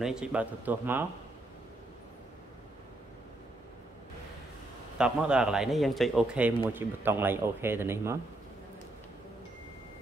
នេះចុចបើកទូទាស់មកតបមកដល់កន្លែងនេះយើងចុច OK មួយជាប៊ូតុងកន្លែង OK ទៅនេះមក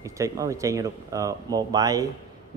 វាចុចមកវាចេញរូប mobile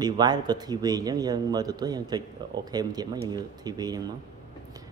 device ឬក៏ TV អញ្ចឹងយើងមើលទូទាស់យើងចុច OK មួយទៀតមកយើងយក TV ហ្នឹងមក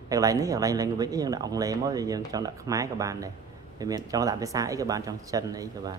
ហើយកន្លែងនេះកន្លែង language យើងដាក់អង់គ្លេសមកយើងចង់ដាក់ខ្មែរក៏បានដែរវាមានចង់ដាក់ភាសាអីក៏បានចង់ចិនអីក៏បាន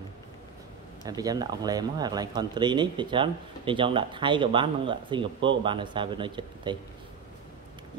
ហើយពីចឹងដាក់អង់គ្លេសមកហើយកន្លែង country នេះពីចឹងយើងចង់ដាក់ថៃក៏បាននិងដាក់សិង្ហបុរីក៏បានដោយសារវានៅជិតប្រទេស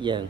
យើង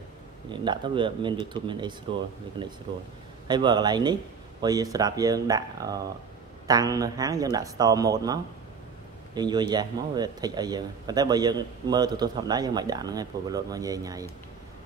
យើងដាក់ទៅវាមាន YouTube មានអីស្រួលវា connect ស្រួលហើយបើកន្លែងនេះបើយើងស្រាប់យើងដាក់តាំងនៅហាងយើងដាក់ store mode មកយើងយក yes មកវា take ឲ្យយើងប៉ុន្តែបើយើងមើលទូទៅធម្មតាយើងមិនដាក់ហ្នឹងឯងព្រោះវាលោតមកញ៉ៃញ៉ៃ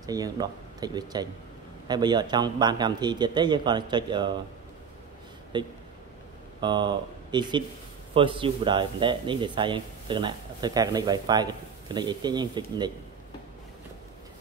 ចឹងយើងដោះ take វាចេញហើយបើយើងអត់ចង់បានកម្មវិធីទៀតទេយើងគ្រាន់តែចុចអឺចុចអឺ exit first use បណ្ដោយប៉ុន្តែនេះដោយសារយើងទៅកណទៅការ connect Wi-Fi connect អីទៀតយើងចុច next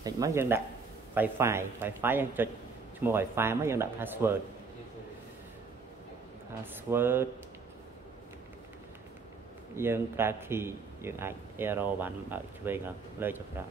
next មកយើងដាក់ Wi-Fi Wi-Fi យើងចុចឈ្មោះ Wi-Fi មកយើងដាក់ password password យើងប្រើ key យើងអាច arrow បានបើកឆ្វេងលើចុចក្រោម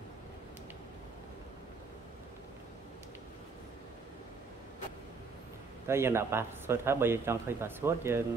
តែយើងដាក់ password ហើយបើយើងចង់ឃើញ password យើង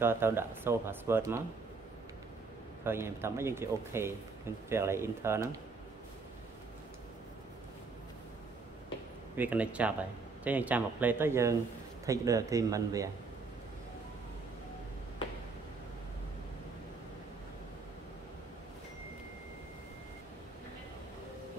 ក៏ទៅដាក់ show password មកឃើញហើយបន្តមកយើងគេ OK យើងពេលកន្លែង enter ហ្នឹងវា connect ចាប់ហើយអញ្ចឹងយើងចាំមក play ទៅយើង take លើ agreement វា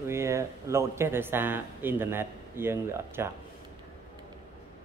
វាលោតចេះដោយសារអ៊ីនធឺណិតយើងវាអត់ចាប់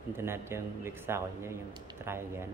អ៊ីនធឺណិតយើងវាខ្សោយយើងយើង try again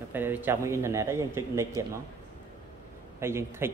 នៅពេលដែលចាប់មួយអ៊ីនធឺណិតហើយយើងចុច next ទៀតមកហើយយើង tick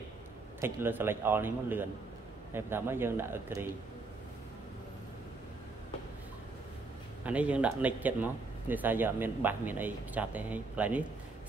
tick លើ select all នេះមកលឿនហើយបន្តមកយើងដាក់ agree អានេះយើងដាក់ next ចិត្តមកនេះសារយើងអត់មានបាសមានអីផ្ចាប់ទេហើយកន្លែងនេះ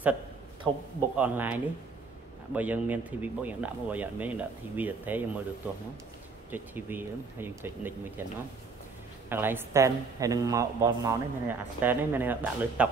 សិតធប់ book online នេះ បើយើងមាន TV book យើងដាក់មកបើយើងអត់មានយើងដាក់ TV ទៅទេយើងមើលទូទាស់មកចុច TV ហើយយើងចុច next មួយទៀតមកកន្លែង stand ហើយនឹងមក ball mount នេះមានអា stand នេះមានដាក់លើតុ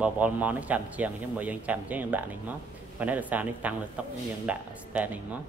បើ ball mount នេះចាំជាងអញ្ចឹងបើយើងចាំអញ្ចឹងយើងដាក់នេះមកប៉ុន្តែដោយសារនេះតាំងលើតុយើងដាក់ stand នេះមក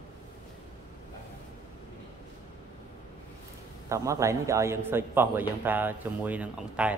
តមកកន្លែងនេះគេឲ្យយើង search ប៉ុសបើយើងប្រើជាមួយនឹងអង្តែន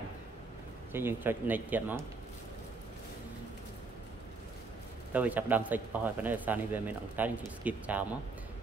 អញ្ចឹងយើងចុច next ទៀតមក ទៅវាចាប់ដើម search ប៉ុសហើយប៉ុន្តែដោយសារនេះវាមានអង្តែនយើងចុច skip ចោលមក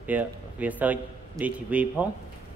វាវា search DTV ផង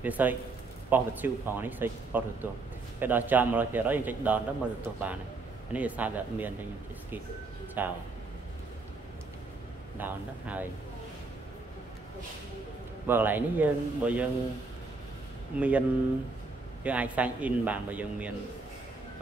វា search ប៉ុសវិទ្យុផងនេះ search ប៉ុសទូទស្សន៍ពេលដល់ចំ100%យើងចុច down ទៅមើលទូទស្សន៍បានហើយនេះដោយសារវាអត់មានទេខ្ញុំចុច skip ចោល down ទៅហើយបើកន្លែងនេះយើងបើយើងមានយើងអាច sign in បានបើយើងមាន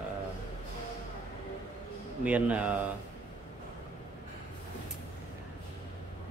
អឺមានអឺ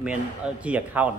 មានជា account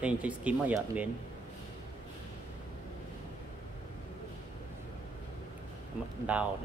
តែចុច scheme មកយើងអត់មានមក down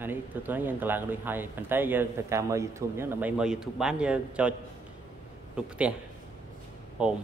អានេះទូទៅយើងកឡើងដូចហើយប៉ុន្តែយើងទៅការមើល YouTube អញ្ចឹងដើម្បីមើល YouTube បានយើងចុចរូបផ្ទះ home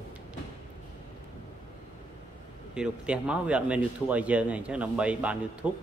ពីរូបផ្ទះមកវាអត់មាន YouTube ឲ្យយើងទេអញ្ចឹងដើម្បីបាន YouTube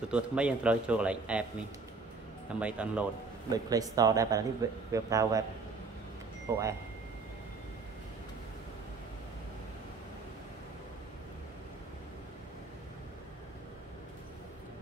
ទទួលថ្មីយើងត្រូវចូលកន្លែង app នេះដើម្បី download ដូច Play Store ដែរប៉ុន្តែនេះវាប្រើ web OS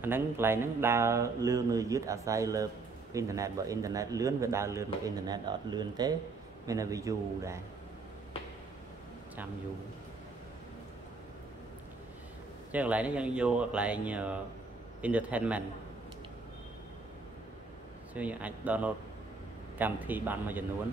អាហ្នឹងកន្លែងហ្នឹងដើរលឿនឬយឺតអាស្រ័យលើអ៊ីនធឺណិតបើអ៊ីនធឺណិតលឿនវាដើរលឿនបើអ៊ីនធឺណិតអត់លឿនទេមានតែវាយូរដែរចាំយូរចឹងកន្លែងនេះយើងយកកន្លែង entertainment ជឿយើងអាច download កម្មវិធីបានមួយចំនួន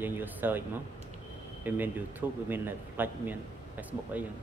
យើងយក search មកវាមាន YouTube វាមាន Netflix មាន Facebook អីយើង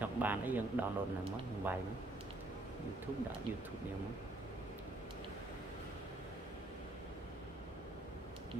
ចង់បានអីយើង download នៅមកយើងវាយមក YouTube ដាក់ YouTube នេះមក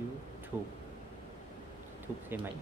YouTube YouTube គេមិន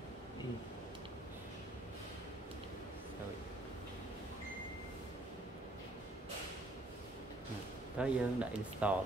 ទៅយើងដាក់ install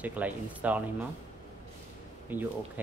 ចុចកន្លែង install នេះមកយើងយក OK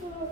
អ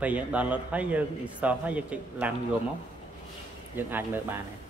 ពេលយើង download ហើយយើង install ហើយយើងចុចឡាំយកមកយើងអាចមើលបានហើយ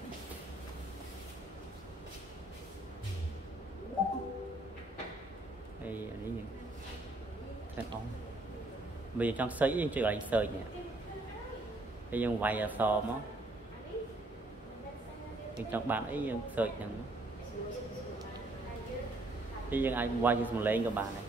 ហើយអានេះយើង turn on បើយើងចង់ search យើងចុចកន្លែង search នេះហើយយើងវាយអក្សរមក យើងចង់បានអីយើង search ហ្នឹងទីយើងអាចវាយជាសំឡេងក៏បានដែរ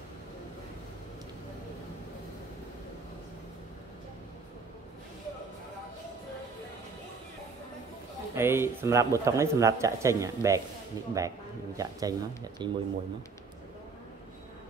ហើយសម្រាប់ប៊ូតុងនេះសម្រាប់ចាក់ចេញ back នេះ back ចាក់ចេញមកចាក់ចេញមួយមួយមក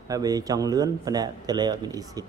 ហើយបើចង់លឿនប៉ុន្តែ tele អត់មាន exit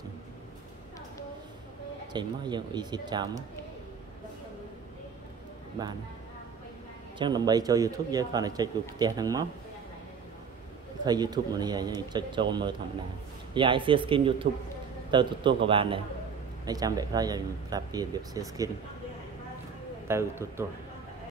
ចេញមកយើង exit ចោលមកបានអញ្ចឹងដើម្បីចូល YouTube យើងគ្រាន់តែចុចរូបផ្ទះហ្នឹងមកឃើញ YouTube មកនេះហើយចុចចូលមើលធម្មតាយើងអាច share screen YouTube ទៅទទួលក៏បានដែរហើយចាំបែបក្រោយយើងប្រាប់ពីរបៀប share screen ទៅទទួល